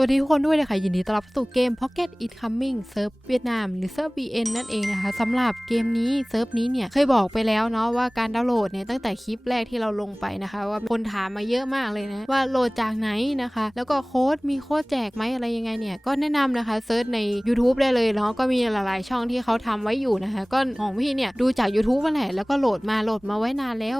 วัสดีทุกคนด้วยนะคะยินดีต้อนรับสู่เกม Pocket It Coming เซิร์ฟเวียดนามหรือเซิร์ฟ VN นั่นเองนะคะสำหรับเกมนี้เซิร์ฟนี้เนี่ยเคยบอกไปแล้วเนาะว่าการดาวน์โหลดเนี่ยตั้งแต่คลิปแรกที่เราลงไปนะคะ ว่าคนถามมาเยอะมากเลยนะว่าโหลดจากไหนนะคะ แล้วก็โค้ดมีโค้ดแจกไหมอะไรยังไงเนี่ยก็แนะนำนะคะเซิร์ชใน YouTube ได้เลยเนาะก็มีหลายๆ ช่องที่เขาทำไว้อยู่นะคะก็ของพี่เนี่ยดูจาก YouTube มาแหละแล้วก็โหลดมาโหลดมาไว้นานแล้ว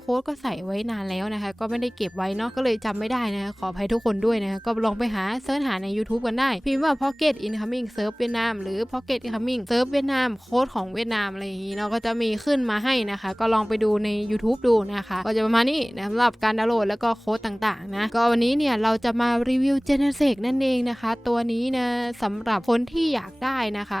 โค้ดก็ใส่ไว้นานแล้วนะคะ ก็ไม่ได้เก็บไว้เนาะก็เลยจำไม่ได้นะคะขออภัยทุกคนด้วยนะคะก็ลองไปหาเสิร์ชหาใน YouTube กันได้ พิมพ์ว่า Pocket Incoming Serve เวียดนามหรือ Pocket Incoming Serve เวียดนามโค้ดของเวียดนามอะไรอย่างนี้เนาะก็จะมีขึ้นมาให้นะคะ ก็ลองไปดูใน YouTube ดูนะคะ ก็จะประมาณนี้นะสำหรับการดาวน์โหลดแล้วก็โค้ดต่างๆนะก็วันนี้เนี่ยเราจะมารีวิว g e n e s e c นั่นเองนะคะ ตัวนี้นะสำหรับคนที่อยากได้นะคะ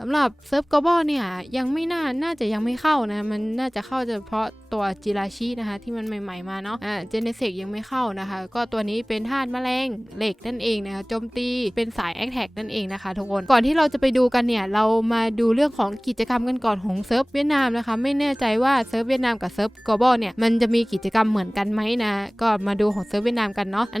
สำหรับเซิร์ฟกอบอเนี่ยยังไม่น่าน่าจะยังไม่เข้านะมันน่าจะเข้าเฉพาะตัวจิราชินะคะที่มันใหม่ ๆมาเนาะอ่าเจเนเซกยังไม่เข้านะคะ ก็ตัวนี้เป็นธาตุแมลงเหล็กนั่นเองนะคะโจมตีเป็นสายแอคแท็กนั่นเองนะคะทุกคน ก่อนที่เราจะไปดูกันเนี่ย เรามาดูเรื่องของกิจกรรมกันก่อนของเซิร์ฟเวียดนามนะคะ ไม่แน่ใจว่าเซิร์ฟเวียดนามกับเซิร์ฟกอบอเนี่ย มันจะมีกิจกรรมเหมือนกันไหมนะ ก็มาดูของเซิร์ฟเวียดนามกันเนาะ อัน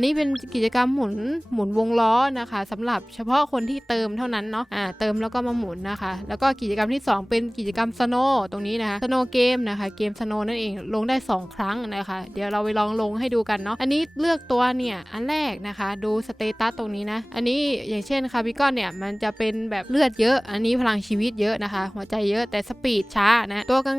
นี้เป็นกิจกรรมหมุนหมุนวงล้อนะคะสำหรับเฉพาะคนที่เติมเท่านั้นเนาะ อ่า เติมแล้วก็มาหมุนนะคะ แล้วก็กิจกรรมที่สองเป็นกิจกรรมสโนตรงนี้นะคะสโนเกมนะคะ เกมสโนนั่นเอง ลงได้ 2 ครั้งนะคะ เดี๋ยวเราไปลองลงให้ดูกันเนาะ อันนี้เลือกตัวเนี่ย อันแรกนะคะ ดูสเตตัสตรงนี้นะอันนี้อย่างเช่นคาร์บิกอนเนี่ยมันจะเป็นแบบเลือดเยอะ อันนี้พลังชีวิตเยอะนะคะ หัวใจเยอะแต่สปีดช้านะตัวกลา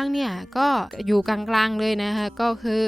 งๆเนี่ยก็อยู่กลางๆเลยนะคะก็คือ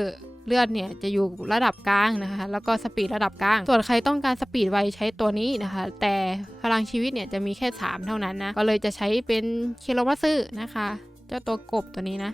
เลือดเนี่ยจะอยู่ระดับกลางนะคะ แล้วก็สปีดระดับกลาง ส่วนใครต้องการสปีดไวใช้ตัวนี้นะคะ แต่พลังชีวิตเนี่ยจะมีแค่ 3 เท่านั้นนะ ก็เลยจะใช้เป็นเคโลมัตซึนะคะ เจ้าตัวกบตัวนี้นะ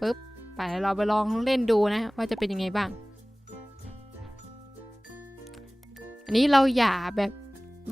ปึ๊บไปเราไปลองเล่นดูนะว่าจะเป็นยังไงบ้าง อันนี้เราอย่าแบบ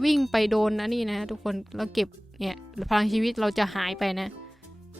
วิ่งไปโดนนะนี่นะ ทุกคนเราเก็บเนี่ยพลังชีวิตเราจะหายไปนะ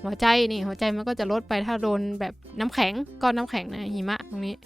หัวใจนี่หัวใจมันก็จะลดไปถ้าโดนแบบน้ำแข็งก้อนน้ำแข็งนะหิมะตรงนี้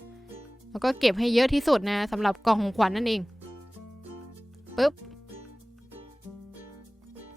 แล้วก็เก็บให้เยอะที่สุดนะสำหรับกล่องของขวัญนนั่นเองปึ๊บ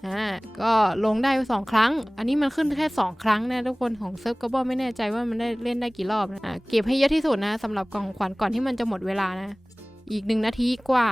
อ่าก็ลงได้สองครั้ง อันนี้มันขึ้นแค่สองครั้งนะทุกคนของเซิร์ฟก็บอกไม่แน่ใจว่ามันได้เล่นได้กี่รอบนะเก็บให้เยอะที่สุดนะสำหรับกล่องของขวัญก่อนที่มันจะหมดเวลานะ อีกหนึ่งนาทีกว่า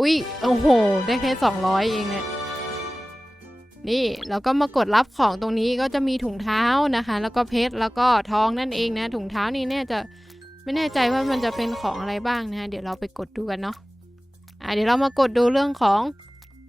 อุ้ยโอ้โห ได้แค่สองร้อยเองเนี่ยนี่แล้วก็มากดรับของตรงนี้ก็จะมีถุงเท้านะคะ แล้วก็เพชรแล้วก็ทองนั่นเองนะ ถุงเท้านี่เนี่ยจะไม่แน่ใจว่ามันจะเป็นของอะไรบ้างนะเดี๋ยวเราไปกดดูกันเนาะอะเดี๋ยวเรามากดดูเรื่องของ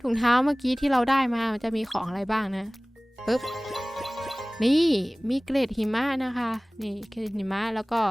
ถุงเท้าเมื่อกี้ที่เราได้มามันจะมีของอะไรบ้างนะปึ๊บนี่มีเกรดหิมะนะคะ นี่เกรดหิมะแล้วก็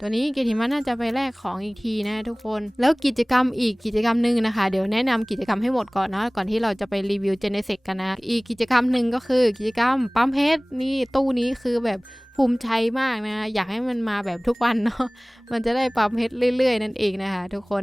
ตัวนี้เกรดหิมะน่าจะไปแลกของอีกทีนะทุกคน แล้วกิจกรรมอีกกิจกรรมหนึ่งนะคะ เดี๋ยวแนะนำกิจกรรมให้หมดก่อนเนาะก่อนที่เราจะไปรีวิวเจเนเซกกันนะ อีกกิจกรรมหนึ่งก็คือกิจกรรมปั๊มเพชรนี่ตู้นี้คือแบบภูมิใจมากนะ อยากให้มันมาแบบทุกวันเนาะมันจะได้ปั๊มเพชรเรื่อย ๆ นั่นเองนะคะ ทุกคน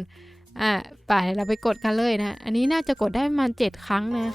อะไปเราไปกดกันเลยนะ อันนี้น่าจะกดได้ประมาณ7ครั้งนะ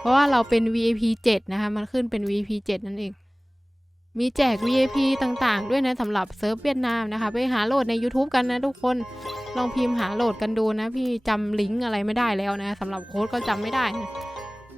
เพราะว่าเราเป็น VIP 7 นะคะ มันขึ้นเป็น VIP 7 นั่นเอง มีแจก VIP ต่างๆ ด้วยนะสำหรับเซิร์ฟเวียดนามนะคะ ไปหาโหลดใน YouTube กันนะทุกคนลองพิมพ์หาโหลดกันดูนะ พี่จำลิงก์อะไรไม่ได้แล้วนะสำหรับโค้ดก็จำไม่ได้นะ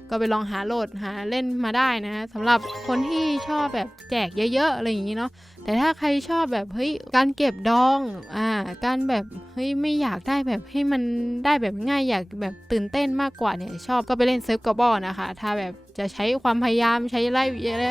ก็ไปลองหาโหลดหาเล่นมาได้นะสำหรับคนที่ชอบแบบแจกเยอะๆอะไรอย่างนี้เนาะแต่ถ้าใครชอบแบบเฮ้ยการเก็บดองอ่าการแบบเฮ้ยไม่อยากได้แบบให้มันได้แบบง่ายอยากแบบตื่นเต้นมากกว่าเนี่ยชอบก็ไปเล่นเซิร์ฟกอบอกนะคะ ถ้าแบบจะใช้ความพยายามใช้ระ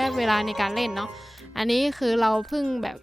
ยะเวลาในการเล่นเนาะ อันนี้คือเราเพิ่งแบบ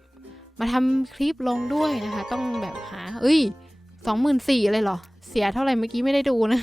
มาทำคลิปลงด้วยนะคะ ต้องแบบหาเอ้ยสองหมื่นสี่เลยเหรอ เสียเท่าไหร่เมื่อกี้ไม่ได้ดูนะ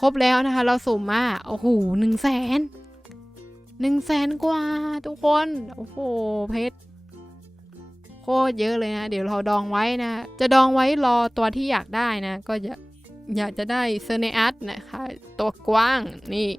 ครบแล้วนะคะ เราสุ่มมาโอ้โหหนึ่งแสนหนึ่งแสนกว่าทุกคน โอ้โห เพชรโคตรเยอะเลยนะ เดี๋ยวเราดองไว้นะ จะดองไว้รอตัวที่อยากได้นะ ก็จะอยากจะได้เซเนอัสนะคะ ตัวกว้างนี่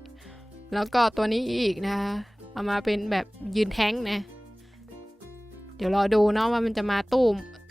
แล้วก็ตัวนี้อีกนะคะเอามาเป็นแบบยืนแท้งนะ ดี๋ยวรอดูเนาะว่ามันจะมาตู้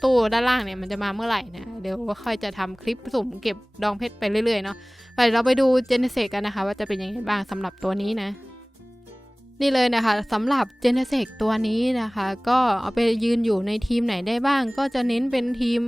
ตู้ด้านล่างเนี่ยมันจะมาเมื่อไหร่นะเดี๋ยวค่อยจะทำคลิปสุ่มเก็บดองเพชรไปเรื่อยๆเนาะไปเราไปดูเจเนเซกกันนะคะ ว่าจะเป็นยังไงบ้างสำหรับตัวนี้นะ นี่เลยนะคะสำหรับเจเนเซกตัวนี้นะคะ ก็เอาไปยืนอยู่ในทีมไหนได้บ้าง ก็จะเน้นเป็นทีม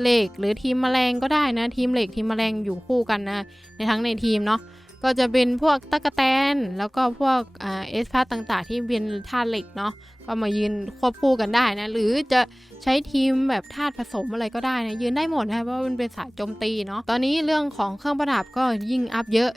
เหล็กหรือทีมแมลงก็ได้นะ ทีมเหล็กทีมแมลงอยู่คู่กันนะในทั้งในทีมเนาะ ก็จะเป็นพวกตะกะแตน แล้วก็พวกเอสพาต่างๆ ที่เป็นธาตุเหล็กเนาะก็มายืนควบคู่กันได้นะ หรือจะใช้ทีมแบบธาตุผสมอะไรก็ได้นะยืนได้หมดนะเพราะว่ามันเป็นสายโจมตีเนาะตอนนี้เรื่องของเครื่องประดับก็ยิ่งอัพเยอะ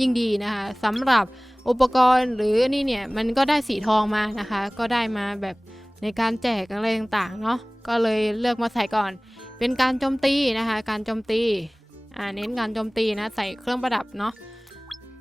ยิ่งดีนะคะสำหรับอุปกรณ์หรือนี่เนี่ยมันก็ได้สีทองมานะคะ ก็ได้มาแบบในการแจกอะไรต่างๆเนาะก็เลยเลือกมาใส่ก่อน เป็นการโจมตีนะคะ การโจมตีอ่าเน้นการโจมตีนะใส่เครื่องประดับเนาะ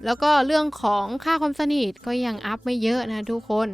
แล้วก็เรื่องของค่าความสนิทก็ยังอัพไม่เยอะนะทุกคน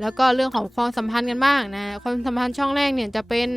แล้วก็เรื่องของความสัมพันธ์กันบ้างนะ ความสัมพันธ์ช่องแรกเนี่ยจะเป็น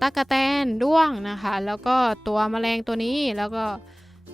ตากะแตนด้วงนะคะ แล้วก็ตัวแมลงตัวนี้แล้วก็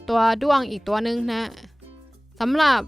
ตัวด้วงอีกตัวนึงนะสำหรับ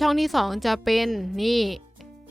ช่องที่ 2 จะเป็นนี่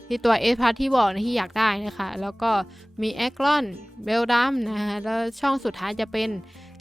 ที่ตัวเอสพัทที่บอกนะที่อยากได้นะคะ แล้วก็มีแอคลอนเบลดัมนะคะแล้วช่องสุดท้ายจะเป็น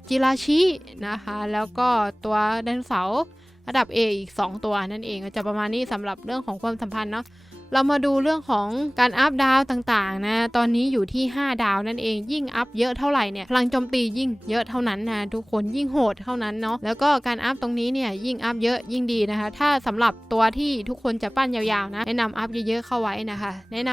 จิราชินะคะ แล้วก็ตัวไดโนเสาร์ ระดับ A อีก 2 ตัวนั่นเองก็จะประมาณนี้สำหรับเรื่องของความสัมพันธ์เนาะ เรามาดูเรื่องของการอัพดาวต่างๆนะ ตอนนี้อยู่ที่ 5 ดาวนั่นเอง ยิ่งอัพเยอะเท่าไหร่เนี่ยพลังโจมตียิ่งเยอะเท่านั้นนะทุกคนยิ่งโหดเท่านั้นเนาะ แล้วก็การอัพตรงนี้เนี่ยยิ่งอัพเยอะยิ่งดีนะคะ ถ้าสำหรับตัวที่ทุกคนจะปั้นยาวๆนะ แนะนำอัพเยอะๆเข้าไว้นะคะ แนะน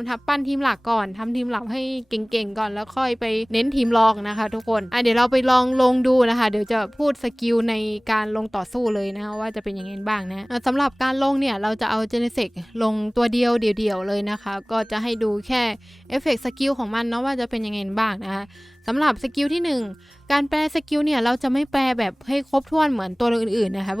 ำทับปั้นทีมหลักก่อนทำทีมหลักให้เก่งๆก่อนแล้วค่อยไปเน้นทีมรองนะคะ ทุกคนอะเดี๋ยวเราไปลองลงดูนะคะ เดี๋ยวจะพูดสกิลในการลงต่อสู้เลยนะคะว่าจะเป็นยังไงบ้างนะอะสำหรับการลงเนี่ยเราจะเอาเจเนเซกลงตัวเดียวเดี่ยวๆเลยนะคะ ก็จะให้ดูแค่เอฟเฟกต์สกิลของมันเนาะว่าจะเป็นยังไงบ้างนะคะสำหรับสกิลที่ 1 การแปลสกิลเนี่ยเราจะไม่แปลแบบให้ครบถ้วนเหมือนตัวอื่นๆนะคะเพ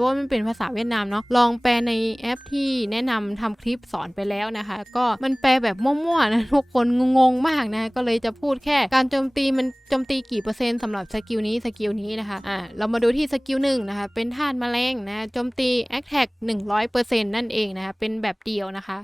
ราะว่ามันเป็นภาษาเวียดนามเนาะลองแปลในแอปที่แนะนำทำคลิปสอนไปแล้วนะคะ ก็มันแปลแบบมั่วๆนะทุกคนงงๆมากนะก็เลยจะพูดแค่การโจมตีมันโจมตีกี่เปอร์เซ็นต์สำหรับสกิลนี้สกิลนี้นะคะอ่าเรามาดูที่สกิลหนึ่งนะคะเป็นธาตุแมลงนะโจมตีแอคแท็กหนึ่งร้อยเปอร์เซ็นต์นั่นเองนะคะเป็นแบบเดียวนะคะ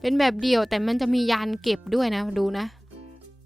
เป็นแบบเดียวแต่มันจะมียานเก็บด้วยนะดูนะ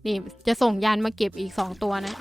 นี่จะส่งยานมาเก็บอีก 2 ตัวนะ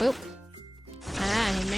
ปึ๊บอ่าเห็นไหม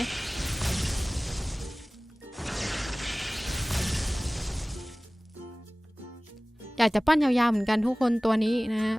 อยากจะปั้นยาวๆเหมือนกันทุกคนตัวนี้นะฮะ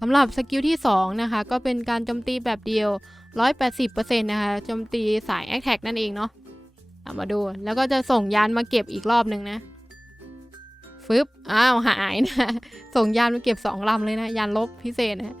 สำหรับสกิลที่ 2 นะคะ ก็เป็นการโจมตีแบบเดียว 180%นะคะโจมตีสายแอคแท็กนั่นเองเนาะเอามาดูแล้วก็จะส่งยานมาเก็บอีกรอบหนึ่งนะ ฟึบอ้าวหายนะส่งยานมาเก็บสองลำเลยนะ ยานลบพิเศษนะ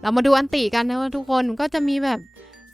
เรามาดูอันติกันนะว่าทุกคนก็จะมีแบบ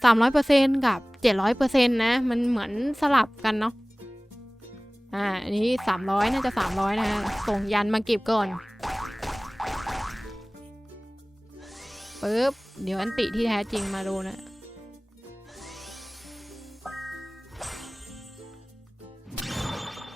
300%กับ 700%นะ มันเหมือนสลับกันเนาะอ่าอันนี้ 300 น่าจะ 300 นะส่งยันมาเก็บก่อนปึ๊บ เดี๋ยวอันติที่แท้จริงมาดูนะ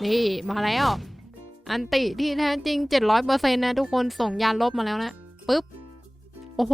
นี่ มาแล้ว อันติที่แท้จริง 700%นะทุกคนส่งยานลบมาแล้วนะปึ๊บ โอ้โห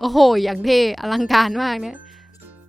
โอ้โห อย่างเท่อลังการมากเนี่ย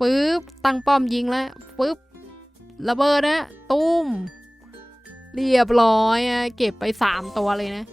ปึ๊บ ตั้งป้อมยิงแล้วปึ๊บ ระเบิดนะ ตุ้ม เรียบร้อยอะเก็บไป 3 ตัวเลยนะ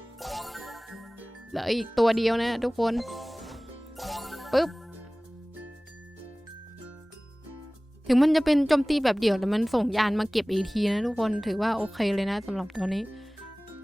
เหลืออีกตัวเดียวนะทุกคนปึ๊บถึงมันจะเป็นโจมตีแบบเดี่ยวแต่มันส่งยานมาเก็บอีกทีนะทุกคนถือว่าโอเคเลยนะสำหรับตัวนี้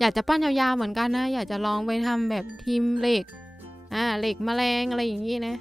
อยากจะปั้นยาวๆเหมือนกันนะ อยากจะลองไปทำแบบทีมเหล็ก อ่าเหล็กแมลงอะไรอย่างนี้นะ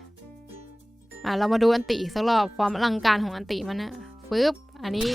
อ่าเรามาดูอันติอีกสักรอบความอลังการของอันติมันนะฟึบอันนี้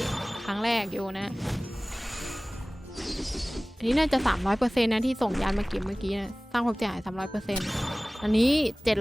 ครั้งแรกอยู่นะ อันนี้น่าจะ 300%นะที่ส่งยานมาเก็บเมื่อกี้นะสร้างความเสียหาย 300%อันนี้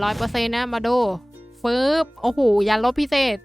700%นะมาดูฟึบโอ้โหยานลบพิเศษ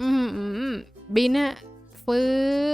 อืมอืมบินนะฟึ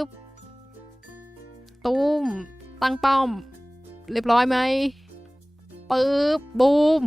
บตุ้ม ตั้งป้อม เรียบร้อยไหมปึ๊บบูม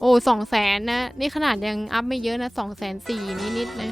โอ้สองแสนนะ นี่ขนาดยังอัพไม่เยอะนะสองแสนสี่นิดๆนะ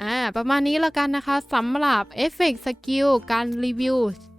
อ่าประมาณนี้ล้วกันนะคะสำหรับเอฟเฟกต์สกิลการรีวิว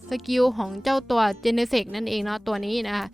สกิลของเจ้าตัว g e n e s e c นั่นเองเนาะตัวนี้นะคะ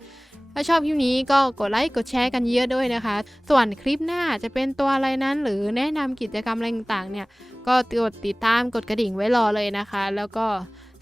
ถ้าชอบคลิปนี้ก็กดไลค์กดแชร์กันเยอะด้วยนะคะ ส่วนคลิปหน้าจะเป็นตัวอะไรนั้นหรือแนะนำกิจกรรมอะไรต่างๆเนี่ย ก็กดติดตามกดกระดิ่งไว้รอเลยนะคะ แล้วก็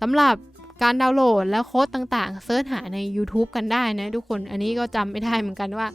สำหรับ การดาวน์โหลดแล้วโค้ดต่างๆเซิร์ชหาใน YouTube กันได้นะทุกคนอันนี้ก็จำไม่ได้เหมือนกันว่า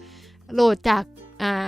โหลดจาก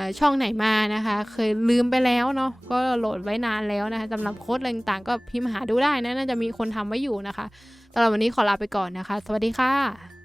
าช่องไหนมานะคะ เคยลืมไปแล้วเนาะก็โหลดไว้นานแล้วนะคะสำหรับโค้ดอะไรต่างๆ ก็พิมพ์หาดูได้นะน่าจะมีคนทำไว้อยู่นะคะสำหรับวันนี้ขอลาไปก่อนนะคะ สวัสดีค่ะ